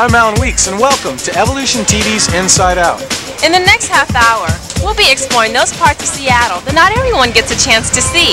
Sandra Brandon. And I'm Alan Weeks, and welcome to Evolution TV's Inside Out. In the next half hour, we'll be exploring those parts of Seattle that not everyone gets a chance to see.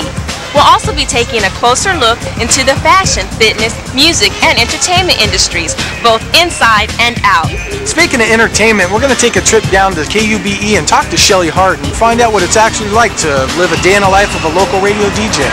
We'll also be taking a closer look into the fashion, fitness, music, and entertainment industries, both inside and out. Speaking of entertainment, we're going to take a trip down to KUBE and talk to Shelly Hart and find out what it's actually like to live a day in the life of a local radio DJ.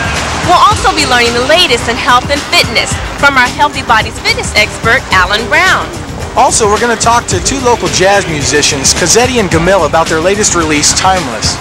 We'll also be learning the latest in health and fitness from our Healthy Bodies fitness expert, Alan Brown. Also, we're going to talk to two local jazz musicians, Cozzetti and Gemmill, about their latest release, Timeless.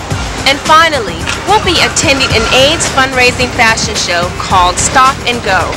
And finally, we'll be attending an AIDS fundraising fashion show called Stop and Go.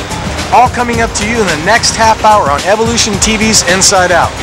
All coming up to you in the next half hour on Evolution TV's Inside Out.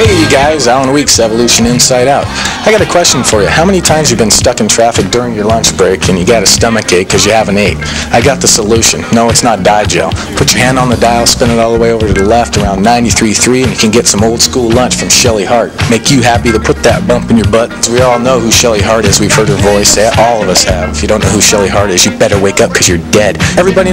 Hey you guys, Alan Weeks, Evolution Inside Out. I got a question for you. How many times you been stuck in traffic during your lunch break and you got a stomach ache because you haven't ate? I got the solution. No, it's not Di-Gel. Put your hand on the dial, spin it all the way over to the left around 93.3 and you can get some old school lunch from Shelly Hart. Make you happy to put that bump in your butt. We all know who Shelly Hart is. We've heard her voice. All of us have. If you don't know who Shelly Hart is, you better wake up because you're dead. Everybody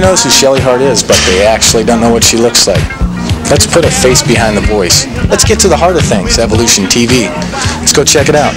knows who Shelly Hart is, but they actually don't know what she looks like. Let's put a face behind the voice. Let's get to the heart of things, Evolution TV. Let's go check it out.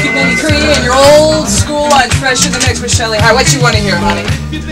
Keep any and your old school lunch fresh in the mix with Shelly Hart. What you want to hear, honey?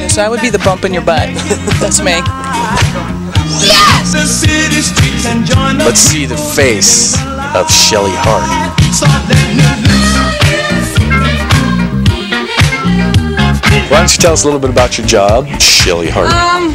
So I would be the bump in your butt. That's me. Yes! Let's see the face of Shelly Hart. Why don't you tell us a little bit about your job, Shelly Hart? Um,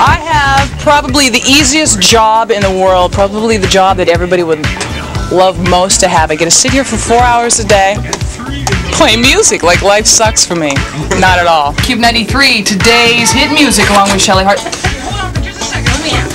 I have probably the easiest job in the world, probably the job that everybody would love most to have. I get to sit here for four hours a day, play music like life sucks for me. Not at all. KUBE 93, today's hit music along with Shelly Hart. Come on.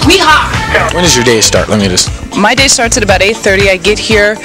We hot! When does your day start? Let me just. My day starts at about 8.30. I get here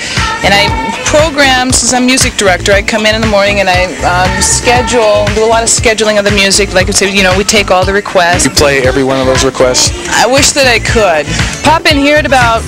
and I program, since I'm music director, I come in in the morning and I um, schedule, do a lot of scheduling of the music. Like I said, you know, we take all the requests. You play every one of those requests? I wish that I could. Pop in here at about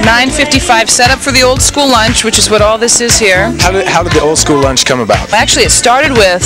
9.55, set up for the old school lunch, which is what all this is here. How did, how did the old school lunch come about? Actually, it started with,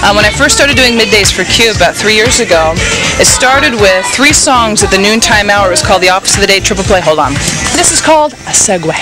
um, when I first started doing middays for KUBE about three years ago, it started with three songs at the noontime hour. It was called the Office of the Day Triple Play. Hold on. This is called a segue.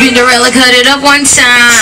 Cinderella cut it up one time.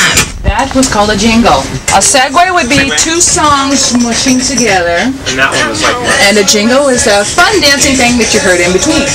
That was called a jingle. A segue would be two songs mushing together. And that one was like And a jingle is a fun dancing thing that you heard in between.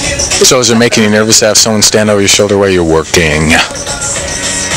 So is it making you nervous to have someone stand over your shoulder while you're working?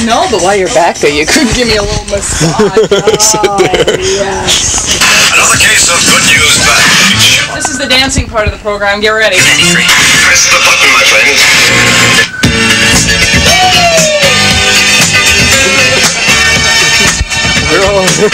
No, but while you're back there, you could give me a little massage. Oh, yes. Another case of good news backstage. This is the dancing part of the program. Get ready. Press the button, my friend. What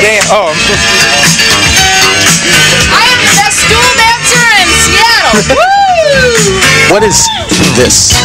day? Oh, I'm supposed I am the best stool dancer in Seattle. Woo! What is this?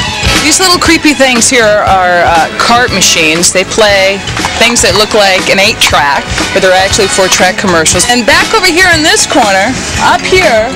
These little creepy things here are uh, cart machines. They play things that look like an 8-track, but they're actually 4-track commercials. And back over here in this corner, up here,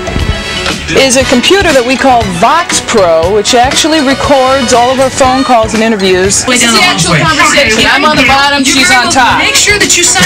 is a computer that we call Vox Pro, which actually records all of our phone calls and interviews. This is the actual conversation. I'm on the bottom, she's on top. Make sure that you sign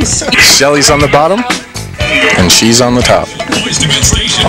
Shelly's on the bottom, and she's on the top.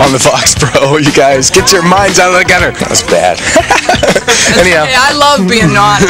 On the Vox Pro, you guys, get your minds out of the gutter. That's bad. Anyhow, Hey, I love being naughty.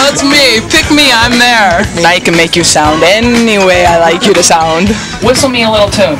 That's me. Pick me, I'm there. And I can make you sound any way I like you to sound. Whistle me a little tune.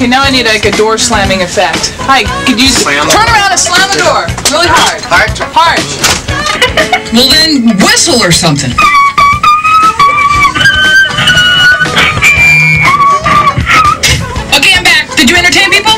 Okay, now I need like a door slamming effect. Hi, could you slam turn around and slam the door really hard? Hard. Hard. Well then, whistle or something. Okay, I'm back. Did you entertain people?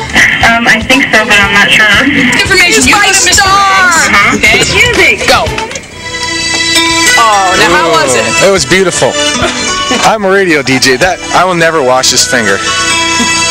Um, I think so, but I'm not sure. Information. He's You my go to Mr. star. Riggs. Huh? Okay. Music. Go. Oh, now how was it? It was beautiful. I'm a radio DJ. That I will never wash this finger.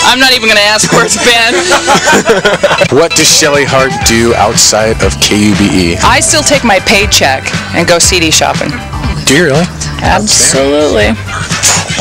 I'm not even going to ask where it's been. What does Shelly Hart do outside of KUBE? I still take my paycheck and go CD shopping. Do you really? Absolutely.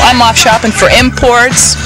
I'm off shopping for imports,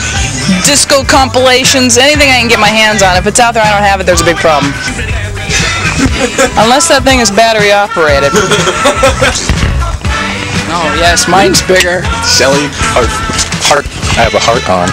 disco compilations, anything I can get my hands on. If it's out there, I don't have it, there's a big problem. Unless that thing is battery operated. Oh, yes, mine's bigger. Shelly Hart. Heart. I have a heart on.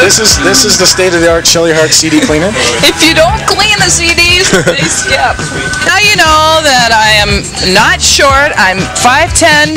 This is this is the state of the art Shelly Hart CD cleaner. If you don't clean the CDs, they skip. Now you know that I am not short. I'm 5'10",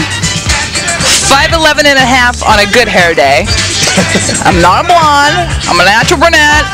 5'11 and a half on a good hair day. I'm not a blonde. I'm a natural brunette.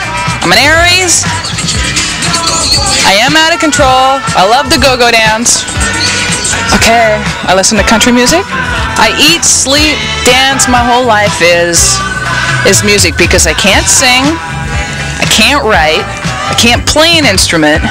I'm an Aries. I am out of control. I love the go-go dance. Okay, I listen to country music. I eat, sleep, dance. My whole life is is music because I can't sing, I can't write, I can't play an instrument,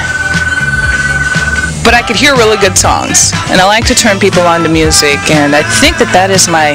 but I could hear really good songs. And I like to turn people on to music, and I think that that is my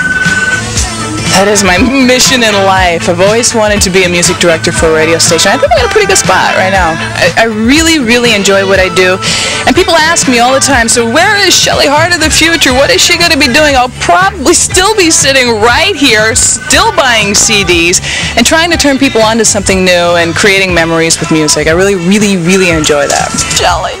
that is my mission in life. I've always wanted to be a music director for a radio station. I think I'm in a pretty good spot right now. I, I really, really enjoy what I do. And people ask me all the time, so where is Shelly Hart of the future? What is she going to be doing? I'll probably still be sitting right here, still buying CDs, and trying to turn people onto something new and creating memories with music. I really, really, really enjoy that. Shelly.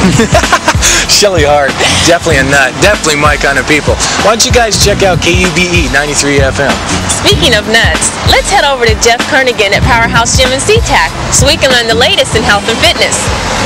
Shelly Hart, definitely a nut. Definitely Mike on the people. Why don't you guys check out KUBE 93 FM? Speaking of nuts, let's head over to Jeff Kernigan at Powerhouse Gym in SeaTac so we can learn the latest in health and fitness.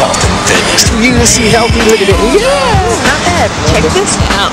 Health and fitness. You see healthy. Look at it. Yeah. Not bad. Check this out.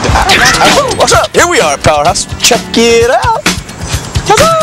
What's up? Here we are at Powerhouse. Check it out. What's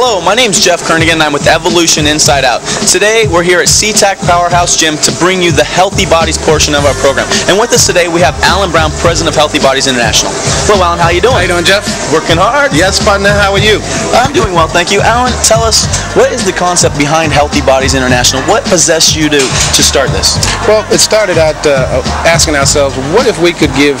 Hello, name is Jeff Kernigan and I'm with Evolution Inside Out. Today we're here at SeaTac Powerhouse Gym to bring you the Healthy Bodies portion of our program. And with us today we have Alan Brown, President of Healthy Bodies International. Hello Alan, how are you doing? How you doing, Jeff? Working hard? Yes, partner. How are you? I'm doing well, thank you. Alan, tell us, what is the concept behind Healthy Bodies International? What possessed you to, to start this? Well, it started out uh, asking ourselves, what if we could give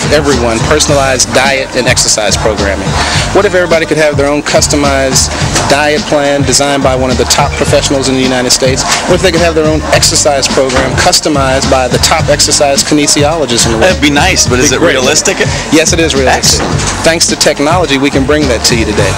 everyone personalized diet and exercise programming? What if everybody could have their own customized diet plan designed by one of the top professionals in the United States? What if they could have their own exercise program customized by the top exercise kinesiologists in the world? That'd be nice, but is it great. realistic? Yes, it is realistic. Excellent. Thanks to technology, we can bring that to you today.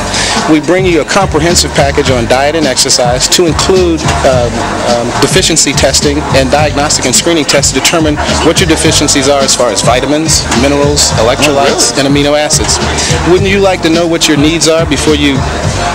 We bring you a comprehensive package on diet and exercise to include um, um, deficiency testing and diagnostic and screening tests to determine what your deficiencies are as far as vitamins, minerals, electrolytes, and amino acids. Wouldn't you like to know what your needs are before you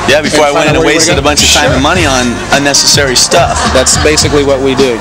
Yeah, before I went in and wasted a bunch of time Sure. and money on unnecessary stuff. That's basically what we do.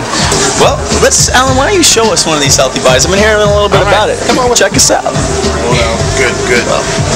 Well, let's, Alan, why don't you show us one of these healthy bodies? I've been hearing a little bit All right. about it. Come on, check us out. Well, Good, good,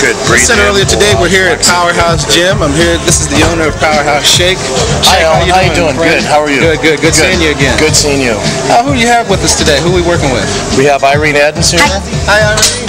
good. I said earlier today we're here at Powerhouse Gym. I'm here. This is the owner of Powerhouse Shake. Shake, Alan. How you doing? friend? Good. How are you? Good, good. Good, good. seeing you again. Good seeing you. Uh, who you have with us today? Who we working with? We have Irene Edens here. Hi, Irene.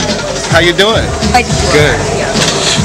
How you doing? Good.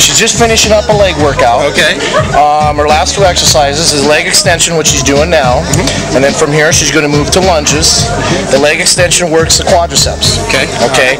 She's just finishing up a leg workout. Okay. Um, her last two exercises is leg extension, which she's doing now, Mm-hmm. and then from here she's going to move to lunges. The leg extension works the quadriceps. Okay. Okay.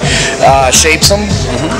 Uh, shapes them.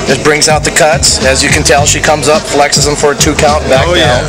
Just brings out the cuts. As you can tell, she comes up, flexes them for a two count, back Oh, yeah. down.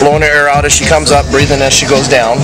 Blowing her air out as she comes up, breathing as she goes down.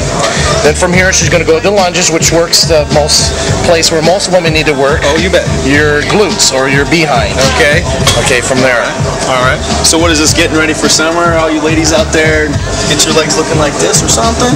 Then from here she's going to go to lunges, which works the most place where most women need to work. Oh, you bet. Your glutes or your behind. Okay. Okay, from there. All right. So what is this, getting ready for summer? All you ladies out there, get your legs looking like this or something?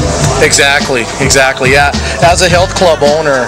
Exactly, exactly. Yeah, as a health club owner,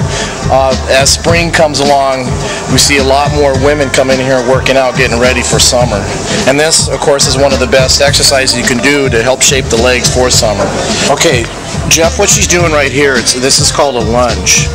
uh, as spring comes along, we see a lot more women come in here working out, getting ready for summer. And this, of course, is one of the best exercises you can do to help shape the legs for summer. Okay, Jeff, what she's doing right here, it's, this is called a lunge.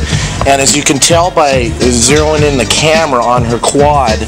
And as you can tell by zeroing in the camera on her quad,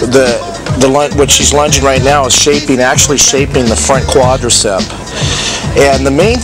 the the what she's lunging right now is shaping, actually shaping the front quadricep. And the main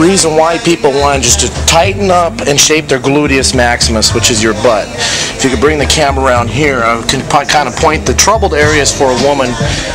reason why people lunge is to tighten up and shape their gluteus maximus, which is your butt. If you could bring the camera around here, I can kind of point the troubled areas for a woman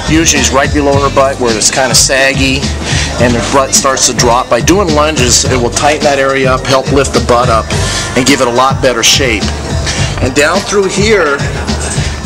usually is right below her butt where it's kind of saggy and her butt starts to drop. By doing lunges, it will tighten that area up, help lift the butt up, and give it a lot better shape. And down through here,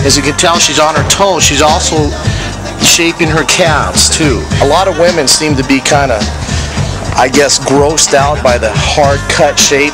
as you can tell, she's on her toes. She's also shaping her calves too. A lot of women seem to be kind of I guess, grossed out by the hard cut shape.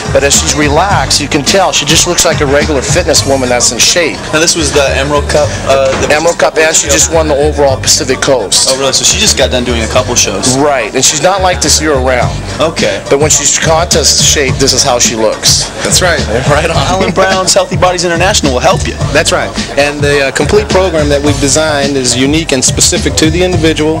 But as she's relaxed, you can tell she just looks like a regular fitness woman that's in shape. Now this was the Emerald Cup. Uh, the Emerald Cup, and she just won the overall Pacific Coast. Oh, really? So she just got done doing a couple shows. Right, and she's not like this year round. Okay. But when she's contest shape, this is how she looks. That's right. Right on. Alan Brown's Healthy Bodies International will help you. That's right. And the uh, complete program that we've designed is unique and specific to the individual.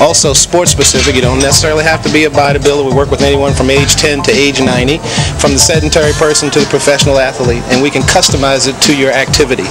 Also sport specific. You don't necessarily have to be a bodybuilder. We work with anyone from age 10 to age 90, from the sedentary person to the professional athlete, and we can customize it to your activity.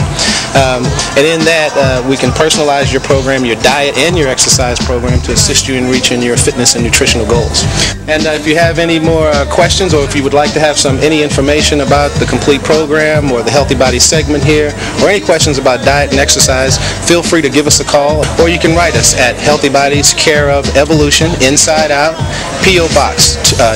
Um, and in that, uh, we can personalize your program, your diet, and your exercise program to assist you in reaching your fitness and nutritional goals. And uh, if you have any more uh, questions, or if you would like to have some any information about the complete program or the Healthy Body segment here, or any questions about diet and exercise, feel free to give us a call, or you can write us at Healthy Bodies Care of Evolution Inside Out, P.O. Box uh,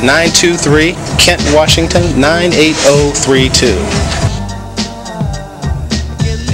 923, Kent, Washington 98032.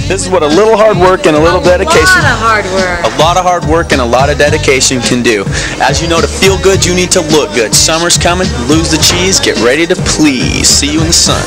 This is what a little hard work and a little dedication. A lot of hard work. A lot of hard work and a lot of dedication can do. As you know, to feel good, you need to look good. Summer's coming. Lose the cheese. Get ready to please. See you in the sun.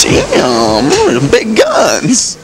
Damn, big guns.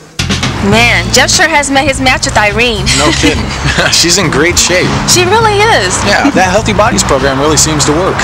Man, Jeff sure has met his match with Irene. No kidding. She's in great shape. She really is. Yeah, that Healthy Bodies program really seems to work.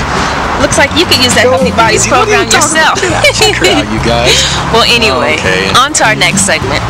Looks like you could use that Healthy Bodies easy. What are you program yourself. Check her out, you guys. Oh, well, anyway, Okay. on to our next segment.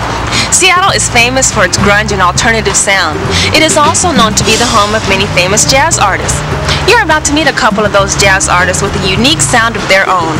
Seattle is famous for its grunge and alternative sound. It is also known to be the home of many famous jazz artists. You're about to meet a couple of those jazz artists with a unique sound of their own.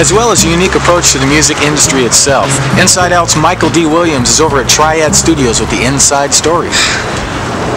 As well as a unique approach to the music industry itself. Inside Out's Michael D. Williams is over at Triad Studios with the inside story.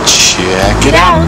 Check it out.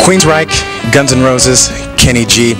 Queensryche, Guns N' Roses, Kenny G.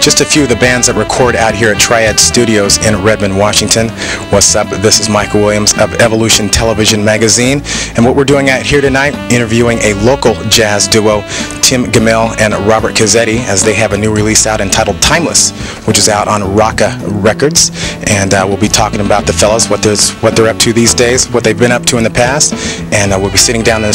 Just a few of the bands that record out here at Triad Studios in Redmond, Washington. What's up? This is Michael Williams of Evolution Television Magazine. And what we're doing out here tonight, interviewing a local jazz duo, Tim Gemmill and Robert Cozzetti, as they have a new release out entitled Timeless, which is out on Rocka Records. And uh, we'll be talking about the fellas, what, what they're up to these days, what they've been up to in the past. And uh, we'll be sitting down in the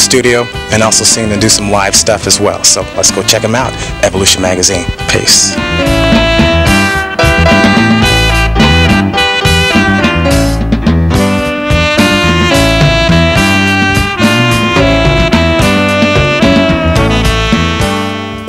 studio and also seeing them do some live stuff as well. So let's go check them out. Evolution Magazine. Peace.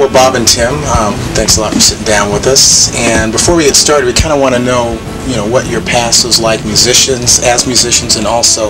Well, Bob and Tim, um, thanks a lot for sitting down with us. And before we get started, we kind of want to know, you know, what your past was like, musicians, as musicians, and also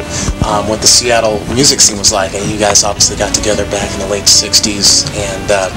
um, what the Seattle music scene was like. And you guys obviously got together back in the late '60s, and uh,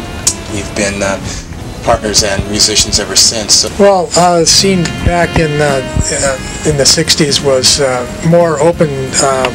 we've been uh, partners and musicians ever since. So Well, uh, the scene back in uh, uh, in the '60s was uh, more open uh.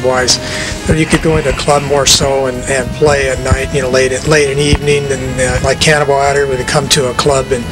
You could go into a club more so and, and play at night, you know, late at, late in the evening. And uh, like Cannonball Adderley would come to a club, and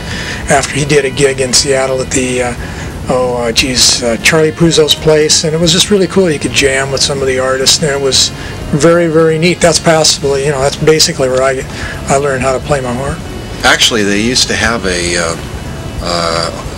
after he did a gig in Seattle at the oh geez uh, Charlie Puzo's place, and it was just really cool. You could jam with some of the artists, and it was very very neat. That's possibly you know that's basically where I I learned how to play my horn. Actually, they used to have a uh, uh,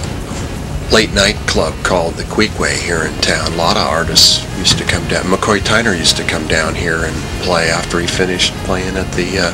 late night club called the Queequeg here in town. A lot of artists used to come down. McCoy Tyner used to come down here and play after he finished playing at the uh,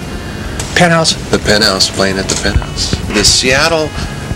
Penthouse. the Penthouse, playing at the Penthouse. The Seattle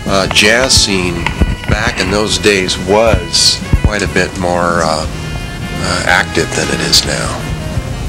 uh, jazz scene back in those days was quite a bit more uh, uh, active than it is now.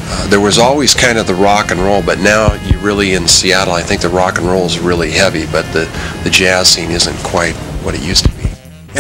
Uh, there was always kind of the rock and roll, but now you really in Seattle, I think the rock and roll is really heavy, but the, the jazz scene isn't quite what it used to be.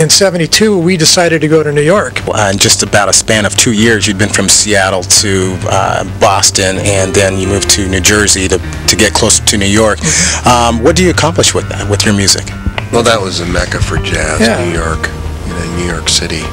In '72, we decided to go to New York. uh, in just about a span of two years, you'd been from Seattle to uh, Boston, and then you moved to New Jersey to, to get closer to New York. Um, what do you accomplish with that, with your music? Well, that was a mecca for jazz, Yeah. New York, you know, New York City.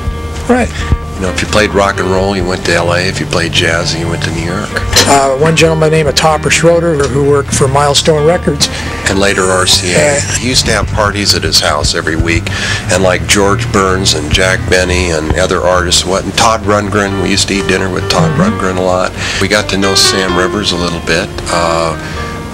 Right. You know, if you played rock and roll, you went to L.A. If you played jazz, you went to New York. Uh, one gentleman named Topper Schroeder who worked for Milestone Records. And later RCA. He used to have parties at his house every week. And like George Burns and Jack Benny and other artists, what, and Todd Rundgren, we used to eat dinner with Todd Rundgren a lot. We got to know Sam Rivers a little bit. Uh,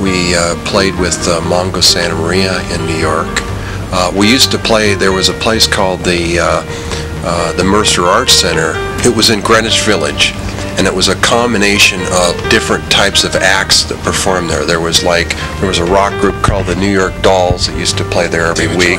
we uh, played with uh, Mongo Santa Maria in New York. Uh, we used to play, there was a place called the, uh, the Mercer Arts Center. It was in Greenwich Village. And it was a combination of different types of acts that performed there. There was like, there was a rock group called the New York Dolls that used to play there every week.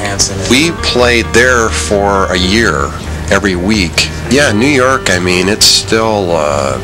We played there for a year, every week. Yeah, New York, I mean, it's still uh,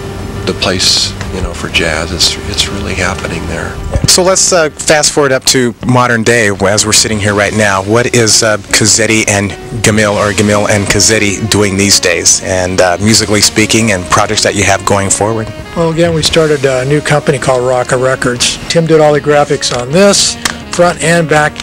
the place, you know, for jazz. It's, it's really happening there. So let's uh, fast forward up to modern day as we're sitting here right now. What is uh, Cozzetti and Gemmill or Gemmill and Cozzetti doing these days? And uh, musically speaking and projects that you have going forward? Well, again, we started a new company called Rocka Records. Tim did all the graphics on this, front and back.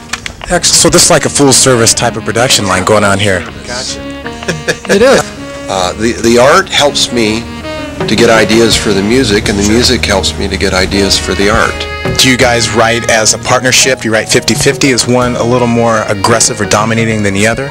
Excellent. So this is like a full service type of production line going on here. Gotcha. It is. Uh, the, the art helps me to get ideas for the music, and the music helps me to get ideas for the art. Do you guys write as a partnership? Do you write 50-50? Is one a little more aggressive or dominating than the other?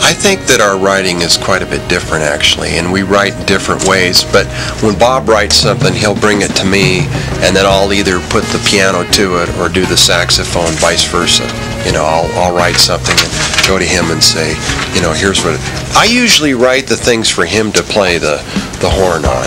I think that our writing is quite a bit different actually, and we write in different ways, but when Bob writes something, he'll bring it to me, and then I'll either put the piano to it or do the saxophone, vice versa. You know, I'll, I'll write something and go to him and say, you know, here's what... I usually write the things for him to play the, the horn on.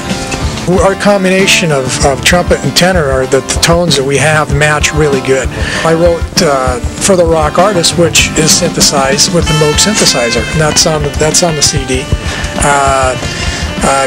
Our combination of, of trumpet and tenor are the, the tones that we have match really good. I wrote uh, for the rock artist, which is synthesized with the Moog synthesizer. And that's on the, that's on the CD. Uh, uh,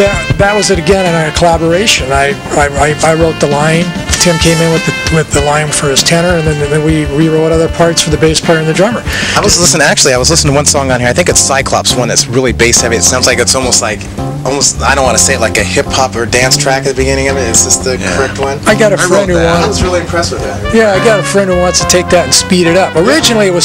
that, that was it again in a collaboration. I, I, I wrote the line. Tim came in with the, with the line for his tenor, and then, then we rewrote other parts for the bass player and the drummer. I was listening, actually, I was listening to one song on here. I think it's Cyclops, one that's really bass heavy. It sounds like it's almost like, almost, I don't want to say it like a hip hop or dance track at the beginning of it. Is this the correct one? I got a friend who wants. I wants. was really impressed with that. Yeah, I got a friend who wants to take that and speed it up. Originally, it was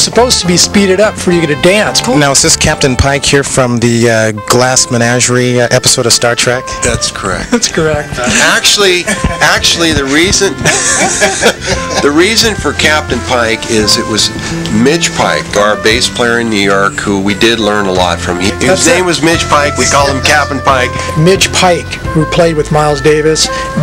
supposed to be speeded up for you to dance. Now, is this Captain Pike here from the uh, Glass Menagerie uh, episode of Star Trek? That's correct. That's correct. Actually, actually, the reason the reason for Captain Pike is it was Midge Pike, our bass player in New York, who we did learn a lot from. His That's name it. was Midge Pike. We call him Captain Pike. Midge Pike, who played with Miles Davis,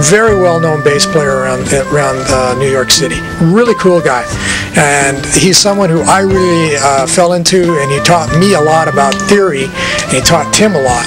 very well-known bass player around around uh, New York City. Really cool guy, and he's someone who I really uh, fell into, and he taught me a lot about theory, and he taught Tim a lot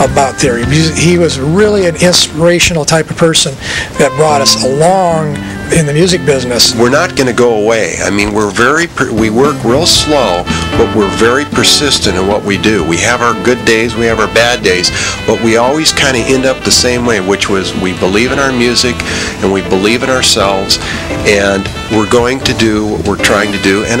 about theory. He was really an inspirational type of person that brought us along in the music business. We're not going to go away. I mean, we're very we work real slow, but we're very persistent in what we do. We have our good days, we have our bad days, but we always kind of end up the same way, which was we believe in our music and we believe in ourselves, and we're going to do what we're trying to do. And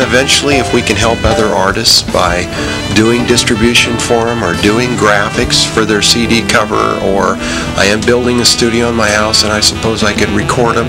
eventually, if we can help other artists by doing distribution for them or doing graphics for their CD cover, or I am building a studio in my house and I suppose I could record them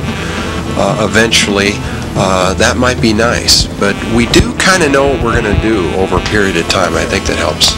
eventually, uh, that might be nice. But we do kind of know what we're going to do over a period of time. I think that helps.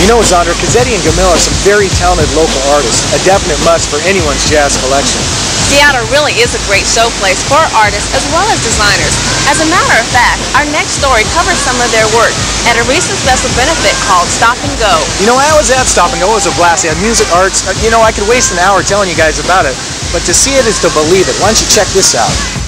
You know, Zandra, Cozzetti and Gemmill are some very talented local artists, a definite must for anyone's jazz collection. Seattle really is a great showplace for artists as well as designers. As a matter of fact, our next story covers some of their work at a recent special benefit called Stop and Go. You know, I was at Stop and Go. It was a blast. They had music, arts. Uh, You know, I could waste an hour telling you guys about it, but to see it is to believe it. Why don't you check this out?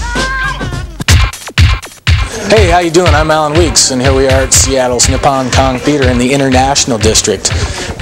Hey, how you doing? I'm Alan Weeks, and here we are at Seattle's Nippon Kan Theater in the International District,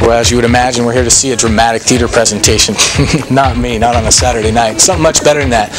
where, as you would imagine, we're here to see a dramatic theater presentation. not me, not on a Saturday night. Something much better than that.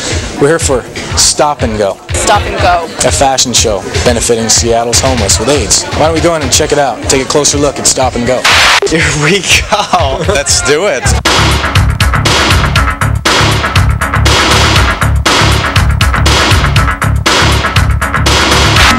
We're here for Stop and Go, Stop and Go. a fashion show benefiting Seattle's homeless with AIDS. Why don't we go in and check it out? Take a closer look at Stop and Go. Here we go. Let's do it.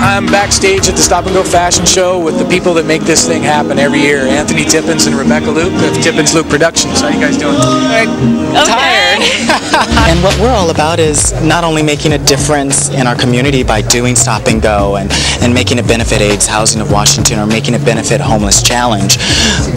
I'm backstage at the Stop and Go Fashion Show with the people that make this thing happen every year. Anthony Tippins and Rebecca Luke of Tippins Luke Productions. How you guys doing? Okay. and what we're all about is not only making a difference in our community by doing Stop and Go and, and making it benefit AIDS Housing of Washington or making it benefit Homeless Challenge,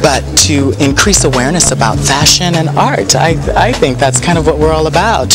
but to increase awareness about fashion and art. I, I think that's kind of what we're all about.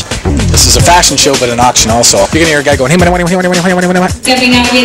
This is a fashion show, but an auction also. You're gonna hear a guy going, hey, money, money, money, money, money, money, money, money.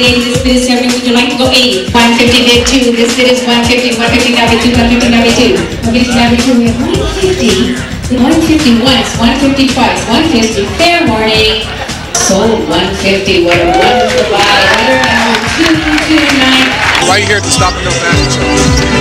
80, this bid is 70, would you like to go 80? 150 bid 2, this bid is 150, 150 now bid 2, 150 now bid 2. 150 now bid 2, we have 150. 150 once, 150 twice, 150, fair warning. Sold 150, what a wonderful buy. Order number 229. Right here at the Stop and Go Fashion Show.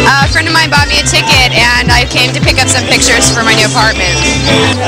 a friend of mine bought me a ticket and I came to pick up some pictures for my new apartment.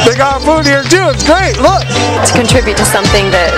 They got food here too. It's great. Look. to contribute to something that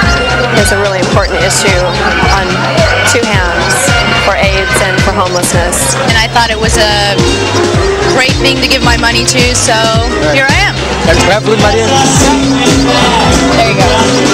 is a really important issue on two hands for AIDS and for homelessness. And I thought it was a great thing to give my money to, so here I am. There you go.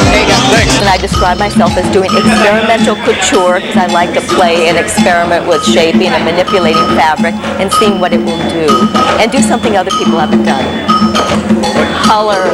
There you go. And I describe myself as doing experimental couture because I like to play and experiment with shaping and manipulating fabric and seeing what it will do and do something other people haven't done. Color,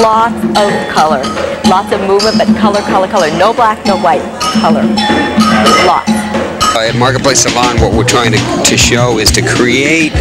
lots of color, lots of movement, but color, color, color. No black, no white, color. Lots. At Marketplace Salon, what we're trying to, to show is to create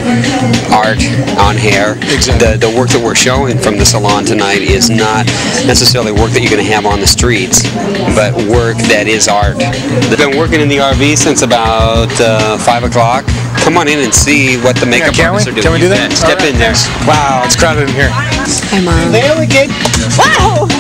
art on hair. The, the work that we're showing from the salon tonight is not necessarily work that you're going to have on the streets, but work that is art. They've been working in the RV since about uh, 5 o'clock. Come on in and see what the makeup can we? artists are doing. Can we do that? bet. Step in there. Wow, it's crowded in here. Hi, Mom. There we go. Wow!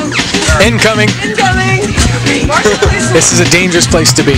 Incoming. Incoming. this is a dangerous place to be.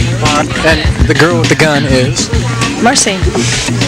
And the girl with the gun is. Marcy.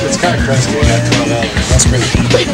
It's kind of crazy. That's great.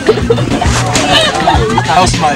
How's my?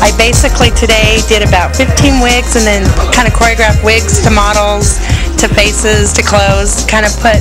I basically today did about 15 wigs and then kind of choreographed wigs to models, to faces, to clothes, kind of put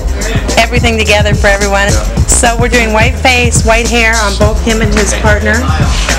everything together for everyone. So we're doing white face, white hair on both him and his partner,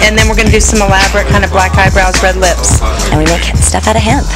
and then we're going to do some elaborate kind of black eyebrows, red lips. And we make stuff out of hemp.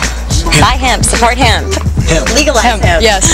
Buy hemp, support hemp. Legalize hemp. Yes.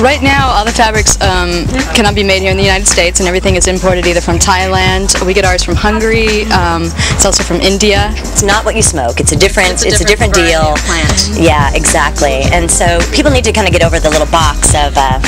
Right now, all the fabrics um, cannot be made here in the United States, and everything is imported either from Thailand. We get ours from Hungary. Um, it's also from India. It's not what you smoke. It's a different. It's a It's a different, different deal. plant. Yeah, exactly. And so people need to kind of get over the little box of. Uh,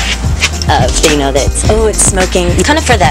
of you know that oh it's smoking. Kind of for the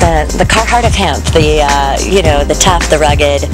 the the Carhartt of hemp the uh, you know the tough the rugged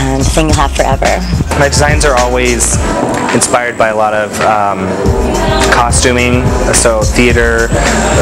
um, thing you'll have forever. My designs are always inspired by a lot of um, costuming, so theater,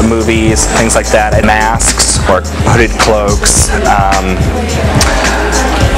movies, things like that, and masks or hooded cloaks, um,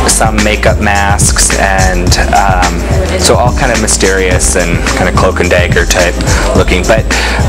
some makeup masks, and um, so all kind of mysterious and kind of cloak and dagger type looking, but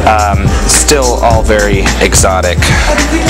um, still all very exotic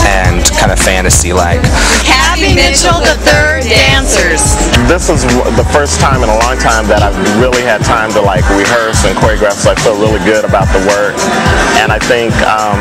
and kind of fantasy-like. Happy Mitchell the Third Dancers. This is the first time in a long time that I've really had time to like rehearse and choreograph, so I feel really good about the work. And I think um,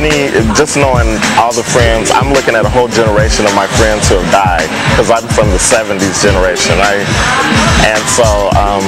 any, just knowing all the friends, I'm looking at a whole generation of my friends who have died, because I'm from the 70s generation, right? And so um,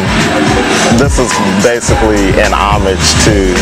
this is basically an homage to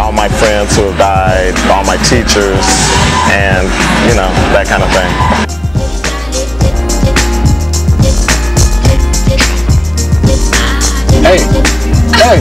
all my friends who have died, all my teachers, and, you know, that kind of thing. Hey, hey,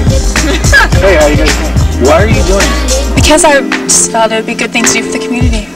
hey, how you guys doing? Why are you doing this? Because I just felt it would be a good thing to do for the community.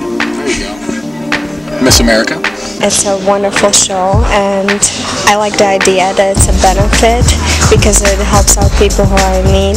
Miss America? It's a wonderful show, and I like the idea that it's a benefit because it helps out people who are in need.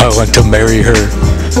I want to marry her.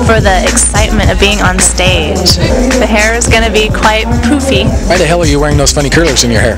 For the excitement of being on stage. The hair is going to be quite poofy. Why the hell are you wearing those funny curlers in your hair?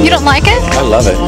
You don't like it? I love it.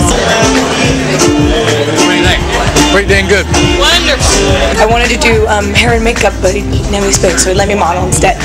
Pretty dang good. Wonderful. I wanted to do um, hair and makeup, but he never spoke, so he let me model instead.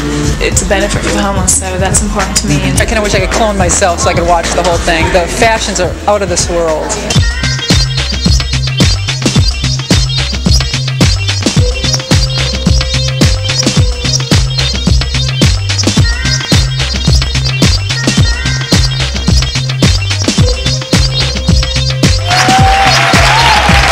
It's a benefit for the homeless, so that's important to me. I kind of wish I could clone myself so I could watch the whole thing. The fashions are out of this world.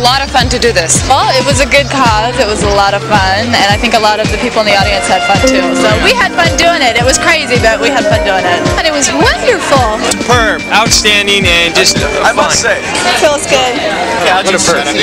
A lot of fun fun to do this? Well, it was a good cause. It was a lot of fun, and I think a lot of the people in the audience had fun too. So oh, we had fun doing it. It was crazy, but we had fun doing it. And it was wonderful. Superb, outstanding, and just I must say. Feels good. Yeah, what a first.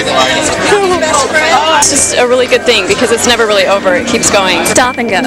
Oh, it's just a really good thing because it's never really over. It keeps going. Stop and go.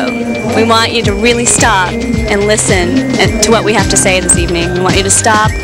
We want you to really stop and listen to what we have to say this evening. We want you to stop,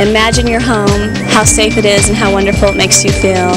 imagine your home, how safe it is, and how wonderful it makes you feel.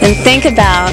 Then think about,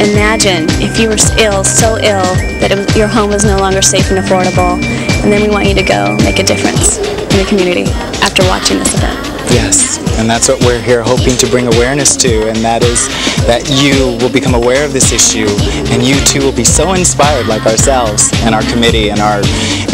imagine if you were ill, so ill that your home was no longer safe and affordable. And then we want you to go make a difference in the community after watching this event. Yes, and that's what we're here hoping to bring awareness to, and that is that you will become aware of this issue, and you too will be so inspired like ourselves and our committee and our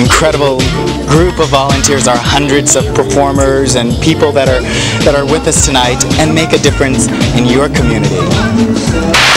incredible group of volunteers, our hundreds of performers and people that are that are with us tonight, and make a difference in your community.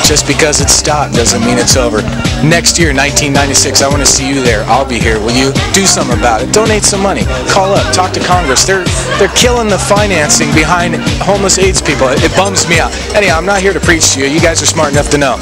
Just because it's stopped doesn't mean it's over. Next year, 1996, I want to see you there. I'll be here. Will you do something about it? Donate some money. Call up. Talk to Congress. They're they're killing the financing behind homeless AIDS people. It, it bums me out. Anyhow, I'm not here to preach to you. You guys are smart enough to know.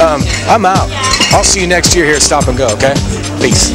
Um, I'm out. I'll see you next year here at Stop and Go. Okay? Peace.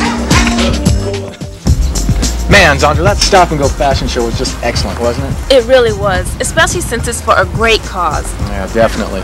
Man, Zandra, that Stop and Go fashion show was just excellent, wasn't it? It really was, especially since it's for a great cause. Yeah, definitely.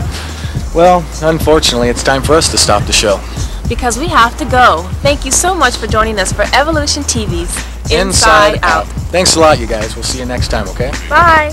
Well, unfortunately, it's time for us to stop the show. Because we have to go. Thank you so much for joining us for Evolution TV's Inside, Out. Thanks a lot, you guys. We'll see you next time, okay? Bye.